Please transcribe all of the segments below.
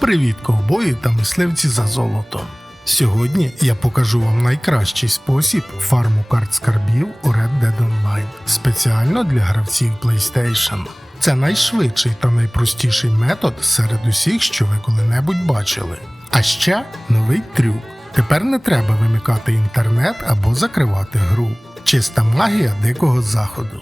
Привіт, ковбої та мисливці за золотом. Сьогодні я покажу вам найкращий спосіб фарму карт скарбів у Red Dead Online спеціально для гравців PlayStation. Це найшвидший та найпростіший метод серед усіх, що ви коли-небудь бачили. А ще новий трюк. Тепер не треба вимикати інтернет або закривати гру. Чиста магія дикого заходу.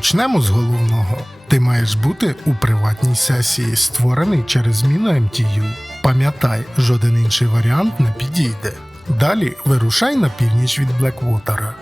Почнемо з головного. Ти маєш бути у приватній сесії, створений через зміну MTU. Пам'ятай, жоден інший варіант не підійде. Далі вирушай на північ від Блеквотера.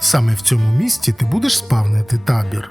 Саме в цьому місці ти будеш спавнити табір.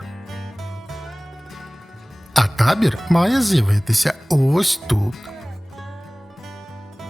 А табір має з'явитися ось тут.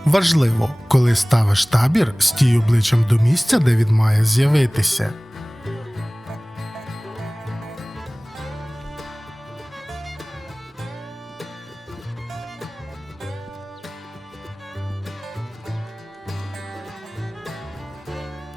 Важливо, коли ставиш табір, стій обличчям до місця, де він має з'явитися.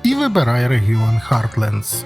І вибирай регіон Heartlands.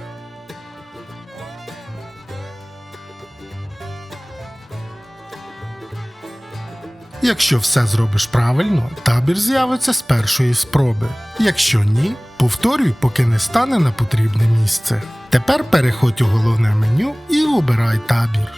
Якщо все зробиш правильно, табір з'явиться з першої спроби. Якщо ні, повторюй, поки не стане на потрібне місце. Тепер переходь у головне меню і обирай табір.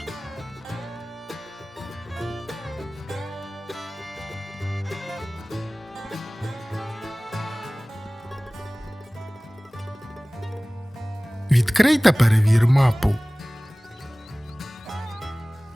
Відкрий та перевір мапу.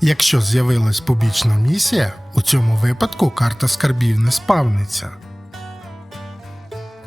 Якщо з'явилась побічна місія, у цьому випадку карта скарбів не спавниться.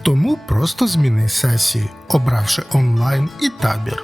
Тому просто зміни сесії, обравши онлайн і табір.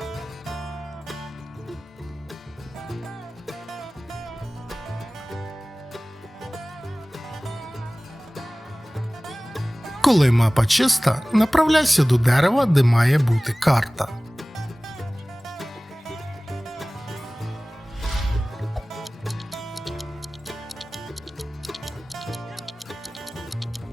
Коли мапа чиста, направляйся до дерева, де має бути карта.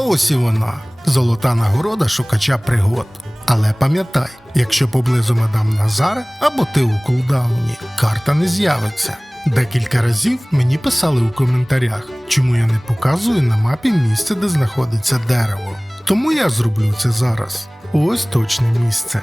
Ось і вона золота нагорода шукача пригод. Але пам'ятай, якщо поблизу мадам Назар або ти у кулдауні, карта не з'явиться. Декілька разів мені писали у коментарях, чому я не показую на мапі місце, де знаходиться дерево. Тому я зроблю це зараз. Ось точне місце.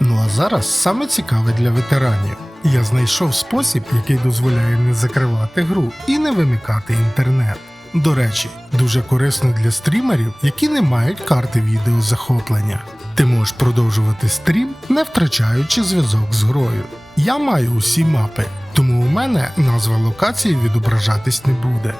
Ну а зараз саме цікаве для ветеранів. Я знайшов спосіб, який дозволяє не закривати гру і не вимикати інтернет. До речі, дуже корисно для стрімерів, які не мають карти відеозахоплення. Ти можеш продовжувати стрім, не втрачаючи зв'язок з грою. Я маю усі мапи, тому у мене назва локації відображатись не буде.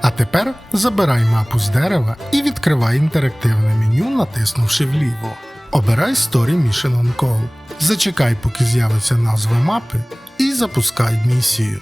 А тепер забирай мапу з дерева і відкривай інтерактивне меню, натиснувши вліво. Обирай Story Mission on Call. Зачекай, поки з'явиться назва мапи, і запускай місію.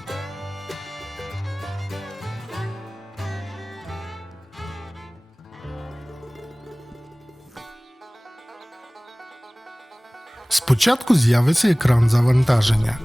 Спочатку з'явиться екран завантаження.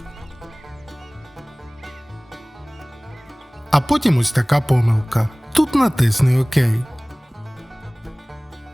А потім ось така помилка. Тут натисни ОК.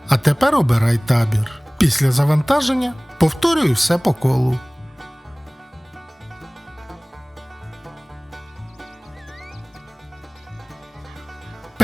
А тепер обирай табір. Після завантаження повторюй все по колу.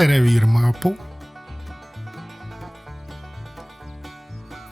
Перевір мапу.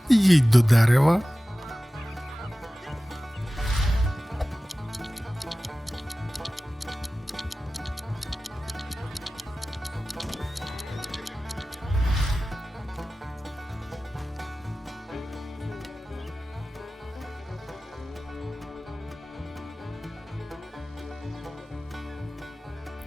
Їдь до дерева.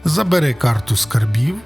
Забери карту скарбів.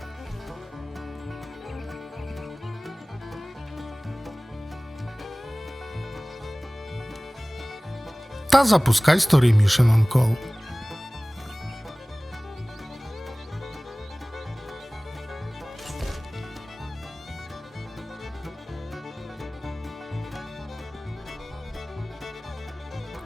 Та запускай Story Mission on Call.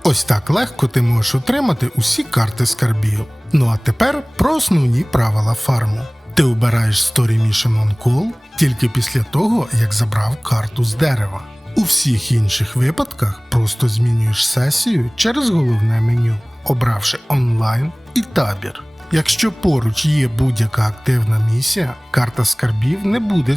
Ось так легко ти можеш отримати усі карти скарбів. Ну а тепер про основні правила фарму. Ти обираєш Story Mission on Call тільки після того, як забрав карту з дерева. У всіх інших випадках просто змінюєш сесію через головне меню, обравши онлайн і табір. Якщо поруч є будь-яка активна місія, карта скарбів не буде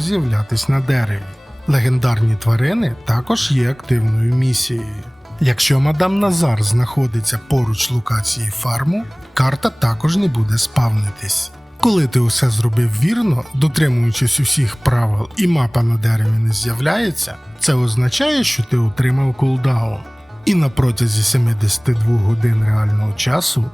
з'являтись на дереві. Легендарні тварини також є активною місією. Якщо мадам Назар знаходиться поруч локації фарму, карта також не буде спавнитись. Коли ти усе зробив вірно, дотримуючись усіх правил і мапа на дереві не з'являється, це означає, що ти отримав кулдаун. І на протязі 72 годин реального часу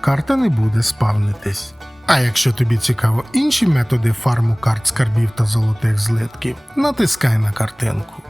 карта не буде спавнитись. А якщо тобі цікаво інші методи фарму карт скарбів та золотих злитків, натискай на картинку.